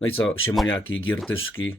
No i co, Siemoniaki, Giertyszki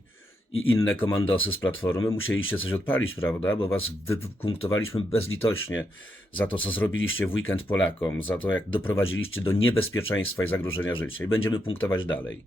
i inne komandosy z Platformy musieliście coś odpalić, prawda? Bo was wypunktowaliśmy bezlitośnie za to, co zrobiliście w weekend Polakom, za to, jak doprowadziliście do niebezpieczeństwa i zagrożenia życia. I będziemy punktować dalej.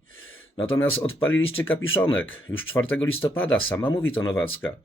Natomiast odpaliliście kapiszonek. Już 4 listopada, sama mówi to Nowacka.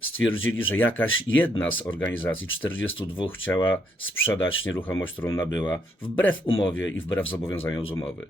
Stwierdzili, że jakaś jedna z organizacji, 42, chciała sprzedać nieruchomość, którą nabyła, wbrew umowie i wbrew zobowiązaniom z umowy.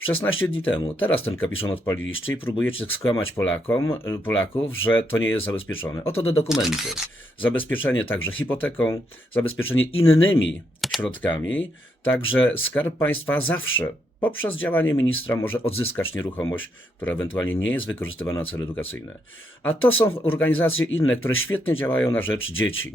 16 dni temu. Teraz ten kapiszon odpaliliście i próbujecie skłamać Polakom, y, Polaków, że to nie jest zabezpieczone. Oto te dokumenty. Zabezpieczenie także hipoteką, zabezpieczenie innymi środkami. Także Skarb Państwa zawsze poprzez działanie ministra może odzyskać nieruchomość, która ewentualnie nie jest wykorzystywana na cele edukacyjne. A to są organizacje inne, które świetnie działają na rzecz dzieci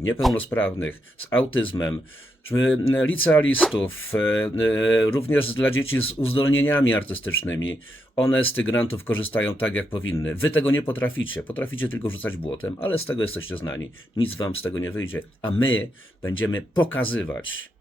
niepełnosprawnych, z autyzmem, czy, e, licealistów, e, e, również dla dzieci z uzdolnieniami artystycznymi. One z tych grantów korzystają tak, jak powinny. Wy tego nie potraficie. Potraficie tylko rzucać błotem, ale z tego jesteście znani. Nic wam z tego nie wyjdzie. A my będziemy pokazywać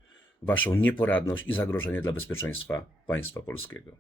waszą nieporadność i zagrożenie dla bezpieczeństwa państwa polskiego.